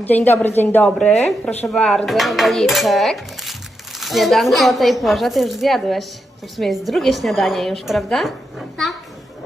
Dzień dobry, dzień dobry. Proszę bardzo, waliczek. Śniadanko o tej porze ty już zjadłeś. To w sumie jest drugie śniadanie już, prawda? Tak.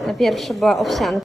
Na pierwsze była owsianka.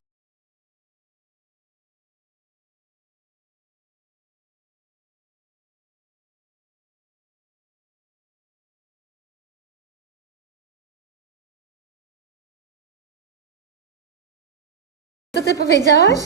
Co ty powiedziałaś?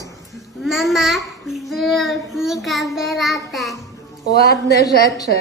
Mama z wyrodnika Beratę. Ładne rzeczy.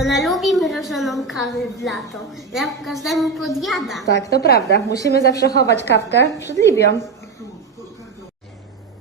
Ona lubi mrożoną kawę w lato. Ja każdemu podjada. Tak, to prawda. Musimy zawsze chować kawkę przed Libią.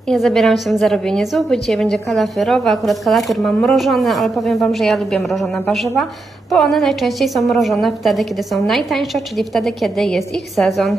Ja zabieram się za robienie zupy. Dzisiaj będzie kalafirowa. Akurat kalafior mam mrożony, ale powiem Wam, że ja lubię mrożone warzywa, bo one najczęściej są mrożone wtedy, kiedy są najtańsze, czyli wtedy, kiedy jest ich sezon.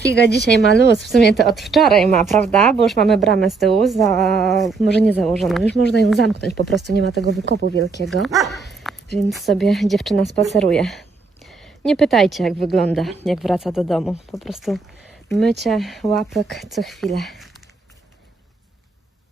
Figa dzisiaj ma luz, w sumie to od wczoraj ma, prawda? Bo już mamy bramę z tyłu, za... może nie założoną, już można ją zamknąć, po prostu nie ma tego wykopu wielkiego, więc sobie dziewczyna spaceruje. Nie pytajcie, jak wygląda, jak wraca do domu. Po prostu mycie łapek co chwilę.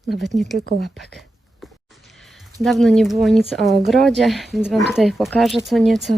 Nawet nie tylko łapek. Dawno nie było nic o ogrodzie, więc Wam tutaj pokażę co nieco.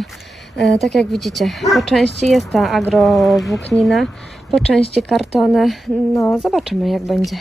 E, tak jak widzicie, po części jest ta agrowłóknina, po części kartony. No, zobaczymy jak będzie.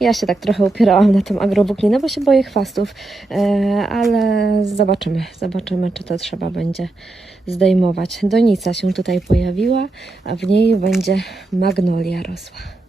Ja się tak trochę upierałam na tą agrowłókninę, bo się boję chwastów, e, ale zobaczymy, zobaczymy, czy to trzeba będzie zdejmować. Donica się tutaj pojawiła, a w niej będzie magnolia rosła.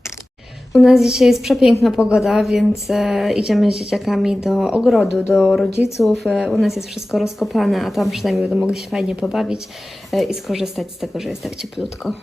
U nas dzisiaj jest przepiękna pogoda, więc e, idziemy z dzieciakami do ogrodu, do rodziców. E, u nas jest wszystko rozkopane, a tam przynajmniej będą mogli się fajnie pobawić e, i skorzystać z tego, że jest tak cieplutko.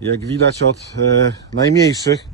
Jak widać od e, najmniejszych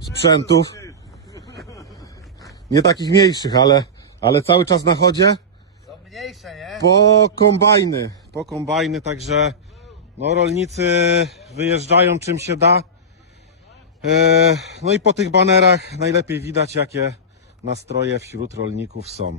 sprzętów, nie takich mniejszych, ale, ale cały czas na chodzie, mniejsze, nie? po kombajny, po kombajny, także no, rolnicy wyjeżdżają czym się da. E, no i po tych banerach najlepiej widać jakie nastroje wśród rolników są.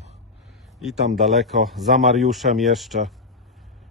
I tam daleko, za Mariuszem jeszcze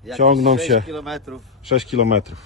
Jakieś Ciągną 6 się. kilometrów. 6 kilometrów.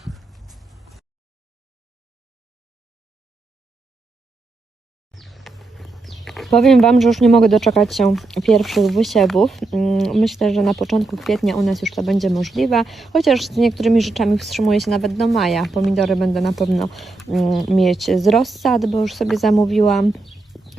Powiem Wam, że już nie mogę doczekać się pierwszych wysiewów. Mm, Myślę, że na początku kwietnia u nas już to będzie możliwe, chociaż z niektórymi rzeczami wstrzymuję się nawet do maja. Pomidory będę na pewno mm, mieć z rozsad, bo już sobie zamówiłam,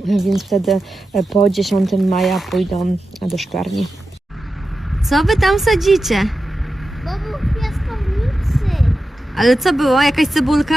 więc wtedy e, po 10 maja pójdą do szklarni. Co Wy tam sadzicie? Bo był piaskownicy. Ale co było? Jakaś cebulka?